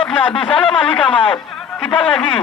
কৃষক না বিশাল মালিক আমার। কিতা লাগি।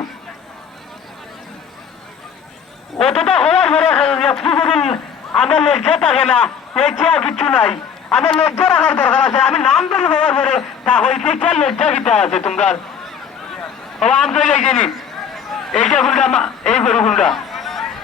অতটা হওয়ার পরে কি আমার লজ্জা থাকে না, লজ্জা কিছু নাই। আমার লজ্জা রাখার দরকার আছে। আমি নাম ধরে হওয়ার পরে তা হইতে কি লজ্জা কিতা আছে তোমার? ও আম তো লাগছেনি এইটা গুন্ডা এই গরু গুন্ডা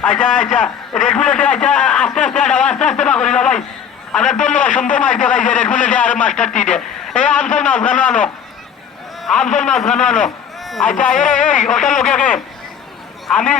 আচ্ছা আচ্ছা রেগুলেটর আচ্ছা আস্তে আস্তে আডাও আস্তে আস্তে বা করিল ভাই। আমরা ধন্যবাদ সুন্দর মাছ দেখাইছে রেগুলেটর আর মাস্টার টি দে এই আমসল মাছ গানো আনো। মাছ গানো আনো আচ্ছা এই এই ওটা লোকে আমি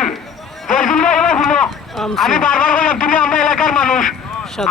আমি বারবার বললাম তুমি আমার এলাকার মানুষ।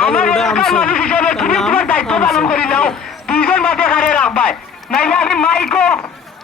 আমার এলাকার মানুষ হিসেবে তুমি তোমার দায়িত্ব পালন। করি নাও। দুইজন মাঝে হারে রাখবাই। নাইলে আমি মাইকো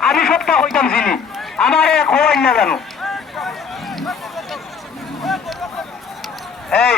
আমি সবটা হইতাম চিনি আমার এক না জানো। এই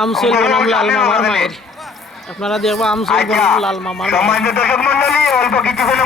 আমসেল বনাম লাল মামার মায়ের আপনারা দেখব আমসেল আচ্ছা, বনাম লাল মামার সম্মানিত দর্শক মন্ডলী অল্প কিছুক্ষণের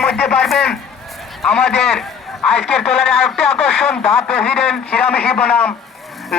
তোলার আরেকটি আকর্ষণ দা প্রেসিডেন্ট শিরামিশি বনাম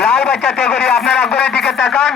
লাল বাচ্চা তেগরি আপনার আগ্রহের দিকে তাকান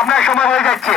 আপনার সময় হয়ে যাচ্ছে।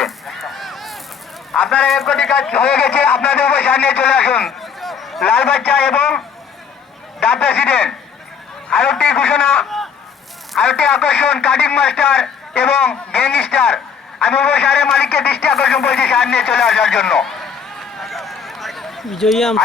আপনার এক কোটি কাজ হয়ে গেছে আপনাদের উপর সামনে চলে আসুন। লাল বাচ্চা এবং দা প্রেসিডেন্ট। আরেকটি ঘোষণা আরেকটি আকর্ষণ কাটিং মাস্টার এবং গ্যাংস্টার। আমি উপসারের মালিককে দৃষ্টি আকর্ষণ করেছি সামনে চলে আসার জন্য।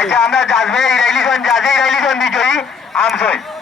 আচ্ছা আমরা জাজবে রেলিশন জাজে রেলিশন বিজয়ী। চাই